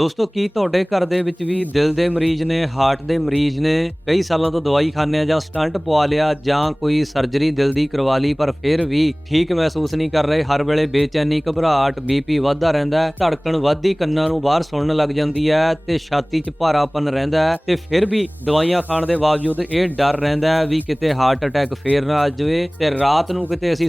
ਦੋਸਤੋ, ਕੀ ਤੁਹਾਡੇ ਘਰ ਦੇ ਵਿੱਚ ਵੀ ਦਿਲ ਦੇ ਮਰੀਜ਼ ਨੇ ਹਾਰਟ ਦੇ ਮਰੀਜ਼ ਨੇ ਕਈ ਸਾਲਾਂ ਤੋਂ ਦਵਾਈ ਖਾਂਦੇ ਆ ਜਾਂ ਸਟੰਟ ਪਵਾ ਲਿਆ ਜਾਂ ਕੋਈ ਸਰਜਰੀ ਦਿਲ ਦੀ ਕਰਵਾ ਲਈ, ਪਰ ਫਿਰ ਵੀ ਠੀਕ ਮਹਿਸੂਸ ਨਹੀਂ ਕਰ ਰਹੇ। ਹਰ ਵੇਲੇ ਬੇਚੈਨੀ, ਘਬਰਾਹਟ ਬੀਪੀ ਵੱਧਦਾ ਰਹਿੰਦਾ ਹੈ, ਧੜਕਣ ਵੱਧਦੀ, ਕੰਨਾਂ ਨੂੰ ਬਾਹਰ ਸੁਣਨ ਲੱਗ ਜਾਂਦੀ ਹੈ ਤੇ ਛਾਤੀ 'ਚ ਭਾਰਾਪਨ ਰਹਿੰਦਾ ਹੈ ਤੇ ਫਿਰ ਵੀ ਦਵਾਈਆਂ ਖਾਣ ਦੇ ਬਾਵਜੂਦ ਇਹ ਡਰ ਰਹਿੰਦਾ ਹੈ ਵੀ ਕਿਤੇ ਹਾਰਟ ਅਟੈਕ ਫੇਰ ਨਾ ਆ ਜਾਵੇ ਤੇ ਰਾਤ ਨੂੰ ਕਿਤੇ ਅਸੀਂ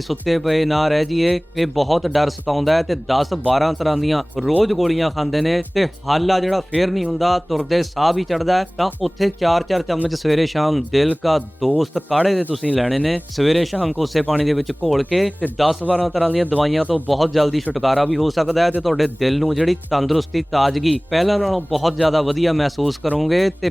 ਸੁੱਤੇ ਪਏ ਨਾ ਰਹਿ ਜਾਈਏ। ਇਹ ਬਹੁਤ ਡਰ ਸਤਾਉਂਦਾ ਹੈ ਤੇ 10 12 ਤਰ੍ਹਾਂ ਦੀਆਂ ਰੋਜ਼ ਗੋਲੀਆਂ ਖਾਂਦੇ ਨੇ ਤੇ ਹੱਲ ਆ ਜਿਹੜਾ ਫੇਰ ਨਹੀਂ ਹੁੰਦਾ, ਤੁਰਦੇ ਸਾਹ ਵੀ ਚੜਦਾ ਤਾਂ ਉੱਥੇ 4-4 ਚਮਚ ਸਵੇਰੇ ਸ਼ਾਮ ਦਿਲ ਕਾ ਦੋਸਤ ਕਾੜੇ ਦੇ ਤੁਸੀਂ ਲੈਣੇ ਨੇ। ਸਵੇਰੇ ਸ਼ਾਮ ਕੋਸੇ ਪਾਣੀ ਦੇ ਵਿੱਚ ਘੋਲ ਕੇ ਤੇ 10-12 ਤਰ੍ਹਾਂ ਦੀਆਂ ਦਵਾਈਆਂ ਤੋਂ ਬਹੁਤ ਜਲਦੀ ਛੁਟਕਾਰਾ ਵੀ ਹੋ ਸਕਦਾ ਹੈ ਤੇ ਤੁਹਾਡੇ ਦਿਲ ਨੂੰ ਜਿਹੜੀ ਤੰਦਰੁਸਤੀ, ਤਾਜ਼ਗੀ ਪਹਿਲਾਂ ਨਾਲੋਂ ਬਹੁਤ ਜ਼ਿਆਦਾ ਵਧੀਆ ਮਹਿਸੂਸ ਕਰੋਗੇ ਤੇ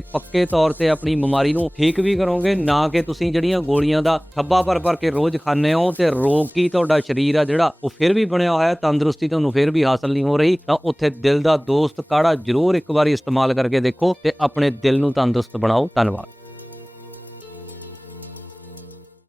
ਪੱਕੇ ਤੌਰ ਤੇ ਆਪਣੀ ਬਿਮਾਰੀ ਨੂੰ ਠੀਕ ਵੀ ਕਰੋਗੇ, ਨਾ ਕਿ ਤੁਸੀਂ ਜਿਹੜੀਆਂ ਗੋਲੀਆਂ ਦਾ ਥੱਬਾ ਭਰ ਭਰ ਕੇ ਰੋਜ਼ ਖਾਂਦੇ ਹੋ ਤੇ ਰੋਗ ਕੀ ਤੁਹਾਡਾ ਸਰੀਰ ਆ ਜਿਹੜਾ ਉਹ ਫਿਰ ਵੀ ਬਣਿਆ ਹੋਇਆ ਤੰਦਰੁਸਤੀ ਤੁਹਾਨੂੰ ਫਿਰ ਵੀ ਹਾਸਲ ਨਹੀਂ ਹੋ ਰਹੀ, ਤਾਂ ਉੱਥੇ ਦਿਲ ਦਾ ਦੋਸਤ ਕਾੜਾ ਜ਼ਰੂਰ ਇੱਕ ਵਾਰੀ ਇਸਤੇਮਾਲ ਕਰਕੇ ਦੇਖੋ ਤੇ ਆਪਣੇ ਦਿਲ ਨੂੰ ਤੰਦਰੁਸਤ ਬਣਾਓ। ਧੰਨਵਾਦ।